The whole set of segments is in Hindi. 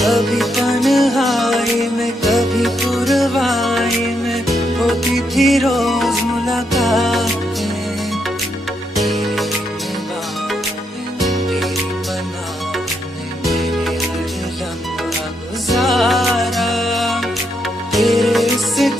कभी तन्हाई में कभी पुरवाई में होती रोज मुलाकात।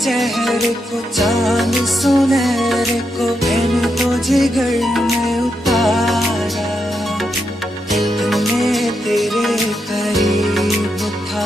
चेहरे को, चाँद सुनहरे को मैंने तो जिगर में उतारा। इतने तेरे करीब था,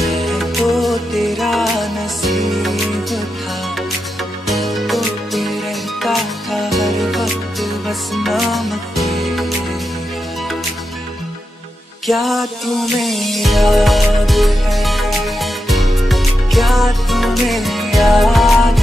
मैं तो तेरा नसीब था। तो पे रहता था हर वक्त, बस नाम क्या तुम्हें याद है याद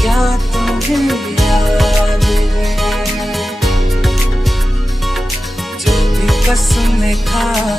क्या तुम्हें याद जो भी कसमें खाई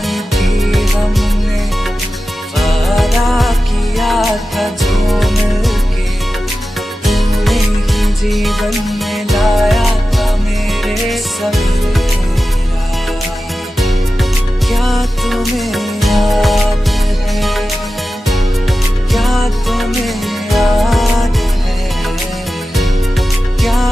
क्या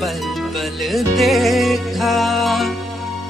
पल पल देखा,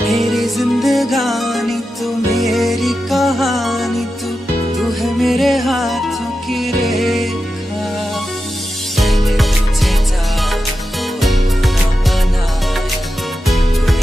मेरी जिंदगानी तू, मेरी कहानी तू तू है मेरे हाथों की रेखा।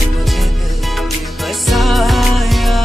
मुझे बसाया।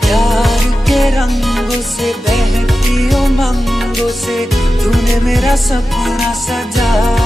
प्यार के रंगों से, बहती उमंगों से, तूने मेरा सपना सजाया।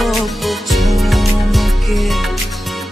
को के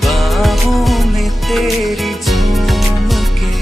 बाहों में तेरी झूम के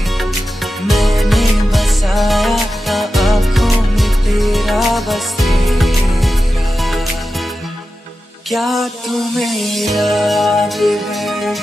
मैंने बसाया था तेरा बसेरा। क्या तुम्हें याद है?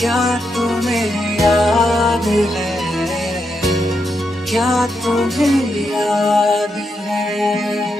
क्या तुम्हें याद है? क्या तुम्हें याद है?